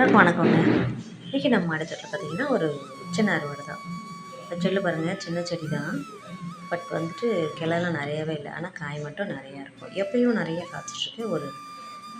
எல்லாருக்கும் வணக்கங்க. இன்றைக்கி நம்ம மாடித்தோட்டில் பார்த்தீங்கன்னா ஒரு சின்ன அறுவடை தான். இந்த செல்லு பாருங்கள் சின்ன செடி தான் பட் வந்துட்டு கிளைலாம் நிறையவே இல்லை. ஆனால் காய் மட்டும் நிறையா இருக்கும். எப்பயும் நிறைய காய்ச்சிட்ருக்கு ஒரு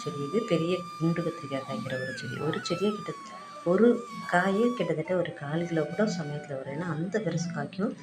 செடி இது பெரிய குண்டு கத்திரிக்காய் காய்க்கிற ஒரு செடி. ஒரு செடியை கிட்ட ஒரு காயே கிட்டத்தட்ட ஒரு கால் கிலோ கூட சமயத்தில் வரும். ஏன்னா அந்த பெருசு காய்க்கும்.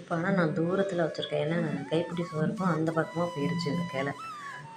இப்போ ஆனால் நான் தூரத்தில் வச்சுருக்கேன். ஏன்னா கைப்பிடி சுவருக்கும் அந்த பக்கமாக போயிருச்சு இந்த கிளை.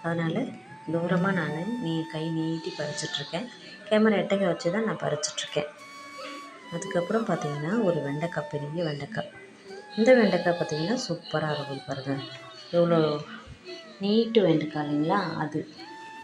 அதனால் தூரமாக நான் நீ கை நீட்டி பறிச்சிட்ருக்கேன். கேமரா எட்டக்க வச்சு தான் நான் பறிச்சிட்ருக்கேன். அதுக்கப்புறம் பார்த்தீங்கன்னா ஒரு வெண்டைக்காய் பெரிய வெண்டைக்காய் இந்த வெண்டைக்காய் பார்த்தீங்கன்னா சூப்பராக இருக்கும் பாருங்கள் எவ்வளோ நீட்டு வெண்டைக்காய் இல்லைங்களா? அது.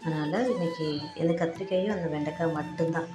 அதனால் இன்றைக்கி எந்த கத்திரிக்காயும் அந்த வெண்டைக்காய் மட்டும்தான்.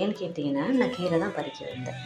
ஏன்னு கேட்டிங்கன்னா நான் கீரை தான் பறிக்க வந்தேன்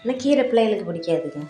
ஆனால் கீரை பிள்ளைகளுக்கு பிடிக்காதுங்க.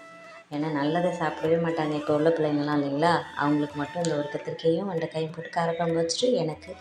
ஏன்னா நல்லதை சாப்பிடவே மாட்டாங்க. இப்போ உள்ள பிள்ளைங்களாம் இல்லைங்களா? அவங்களுக்கு மட்டும் இந்த ஒரு கத்திரிக்காயும் வெண்டைக்காயும் போட்டு காரக்குழம்பு வச்சுட்டு எனக்கு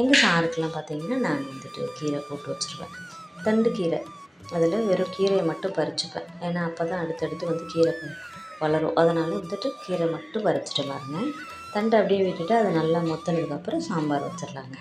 எங்கள் சாருக்கெலாம் பார்த்தீங்கன்னா நான் வந்துட்டு கீரை போட்டு வச்சுருவேன். தண்டு கீரை. அதில் வெறும் கீரையை மட்டும் பறிச்சுப்பேன். ஏன்னா அப்போ தான் அடுத்தடுத்து வந்து கீரை வளரும். அதனால் வந்துட்டு கீரை மட்டும் பறிச்சுட்டு பாருங்க தண்டை அப்படியே விட்டுட்டு அதை நல்லா மொத்தனதுக்கப்புறம் சாம்பார் வச்சிடலாங்க.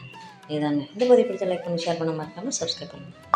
இதாங்க. இந்த பதிவு பிடிச்ச லைக் பண்ணி ஷேர் பண்ண மறக்காமல் சப்ஸ்கிரைப் பண்ணுங்கள்